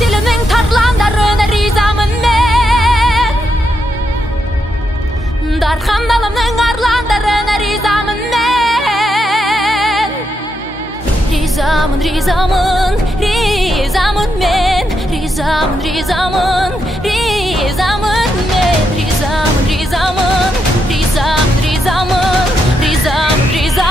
тілінің тарландарына ризамын мен дархан даламның арландарына ризамын мен ризамын ризамын ризамын мен ризамын ризамын